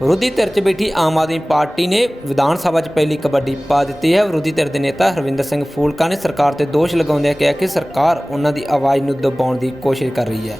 ਵਿਰੋਧੀ ਧਿਰ 'ਚ ਬੈਠੀ ਆਮ ਆਦਮੀ ਪਾਰਟੀ ਨੇ ਵਿਧਾਨ ਸਭਾ 'ਚ ਪਹਿਲੀ ਕਬੱਡੀ ਪਾ ਦਿੱਤੀ ਹੈ। ਵਿਰੋਧੀ ਧਿਰ ਦੇ ਨੇਤਾ ਹਰਵਿੰਦਰ ਸਿੰਘ ਫੂਲਕਾ ਨੇ ਸਰਕਾਰ ਤੇ ਦੋਸ਼ ਲਗਾਉਂਦਿਆਂ ਕਿਹਾ ਕਿ ਸਰਕਾਰ ਉਹਨਾਂ ਦੀ ਆਵਾਜ਼ ਨੂੰ ਦਬਾਉਣ ਦੀ ਕੋਸ਼ਿਸ਼ ਕਰ ਰਹੀ ਹੈ।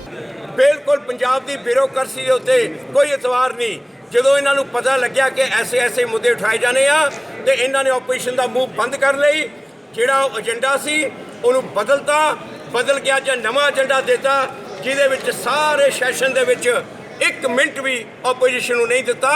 ਬਿਲਕੁਲ ਪੰਜਾਬ ਦੀ ਬਿਊਰੋਕਰਸੀ ਦੇ ਉੱਤੇ ਕੋਈ ਇਤਵਾਰ ਨਹੀਂ। ਜਦੋਂ ਇਹਨਾਂ ਨੂੰ ਪਤਾ ਲੱਗਿਆ ਕਿ ਐਸੇ ਐਸੇ ਮੁੱਦੇ ਉਠਾਏ ਜਾਣੇ ਆ, ਤੇ ਇਹਨਾਂ ਨੇ ਆਪੋਜੀਸ਼ਨ ਦਾ ਮੂੰਹ ਬੰਦ ਕਰ ਲਈ। ਜਿਹੜਾ ਉਹ ਏਜੰਡਾ ਸੀ, ਉਹਨੂੰ ਬਦਲਤਾ। ਬਦਲ ਗਿਆ ਜਾਂ ਨਵਾਂ ਏਜੰਡਾ ਦਿੱਤਾ, ਜਿਹਦੇ ਵਿੱਚ ਸਾਰੇ ਸੈਸ਼ਨ ਦੇ ਵਿੱਚ ਇੱਕ ਮਿੰਟ ਵੀ ਆਪੋਜੀਸ਼ਨ ਨੂੰ ਨਹੀਂ ਦਿੱਤਾ।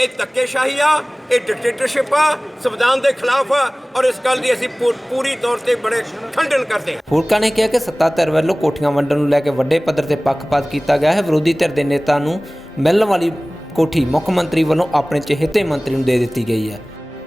ਇਹ ਧੱਕੇਸ਼ਾਹੀ ਆ, ਇਹ ਡਿਕਟੇਟਰਸ਼ਿਪ ਆ, ਸੰਵਿਧਾਨ ਦੇ ਖਿਲਾਫ ਆ ਔਰ ਇਸ ਗੱਲ ਦੀ ਅਸੀਂ ਪੂਰੀ ਤੌਰ ਤੇ ਬੜੇ ਖੰਡਨ ਕਰਦੇ ਹਾਂ। ਫੂਲਕਾ ਨੇ ਕਿਹਾ ਕਿ ਸੱਤਾ ਵੱਲੋਂ ਕੋਠੀਆਂ ਵੰਡਣ ਨੂੰ ਲੈ ਕੇ ਵੱਡੇ ਪੱਧਰ ਤੇ ਪੱਖਪਾਤ ਕੀਤਾ ਗਿਆ ਹੈ। ਵਿਰੋਧੀ ਧਿਰ ਦੇ ਨੇਤਾ ਨੂੰ ਮਿਲਣ ਵਾਲੀ ਕੋਠੀ ਮੁੱਖ ਮੰਤਰੀ ਵੱਲੋਂ ਆਪਣੇ ਚਹੇਤੇ ਮੰਤਰੀ ਨੂੰ ਦੇ ਦਿੱਤੀ ਗਈ ਹੈ।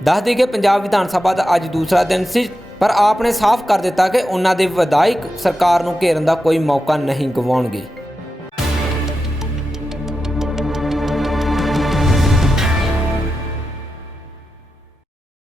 ਦੱਸ ਦਈਏ ਕਿ ਪੰਜਾਬ ਵਿਧਾਨ ਸਭਾ ਦਾ ਅੱਜ ਦੂਸਰਾ ਦਿਨ ਸੀ, ਪਰ ਆਪ ਨੇ ਸਾਫ਼ ਕਰ ਦਿੱਤਾ ਕਿ ਉਹਨਾਂ ਦੇ ਵਿਧਾਇਕ ਸਰਕਾਰ ਨੂੰ ਘੇਰਨ ਦਾ ਕੋਈ ਮੌਕਾ ਨਹੀਂ ਗਵਾਉਣਗੇ।